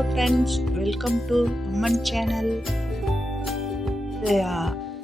Hello friends welcome to Amman channel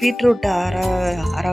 பீட்ரூட்டை அரை அரை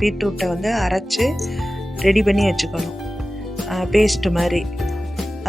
பீட்ரூட்டை வந்து அரைச்சி ரெடி பண்ணி வச்சுக்கணும். பேஸ்ட்டு மாதிரி.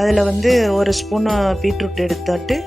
அதில் வந்து ஒரு ஸ்பூன் பீட்ரூட் எடுத்துட்டு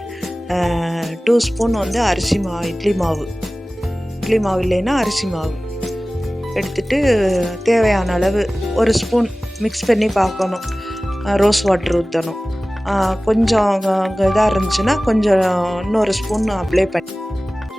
டூ ஸ்பூன் வந்து அரிசி மாவு இட்லி மாவு. இட்லி மாவு இல்லைன்னா அரிசி மாவு. எடுத்துட்டு தேவையான அளவு ஒரு ஸ்பூன் மிக்ஸ் பண்ணி பார்க்கணும். ரோஸ் வாட்டர் ஊற்றணும் கொஞ்சம் இதாக இருந்துச்சுன்னா கொஞ்சம் இன்னொரு ஸ்பூன் அப்ளை பண்ணி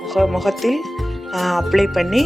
முக முகத்தில் அப்ளை பண்ணி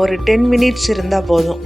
ஒரு டென் மினிட்ஸ் இருந்தால் போதும்.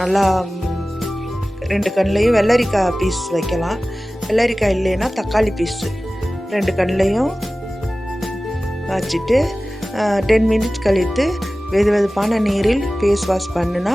நல்லா ரெண்டு கண்லேயும் வெள்ளரிக்காய் பீஸ் வைக்கலாம். வெள்ளரிக்காய் இல்லைன்னா தக்காளி பீஸு ரெண்டு கண்லேயும் வச்சுட்டு டென் மினிட்ஸ் கழித்து வெது வெதுப்பான நீரில் ஃபேஸ் வாஷ் பண்ணுனா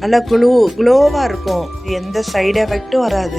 நல்லா குளோ க்ளோவாக இருக்கும். எந்த சைடு எஃபெக்டும் வராது.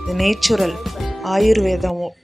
இது நேச்சுரல் ஆயுர்வேதமும்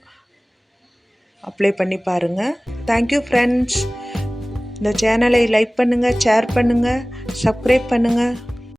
அப்ளை பண்ணி பாருங்கள் தேங்க்யூ ஃப்ரெண்ட்ஸ் இந்த சேனலை லைக் பண்ணுங்கள் ஷேர் பண்ணுங்கள் சப்ஸ்கிரைப் பண்ணுங்கள்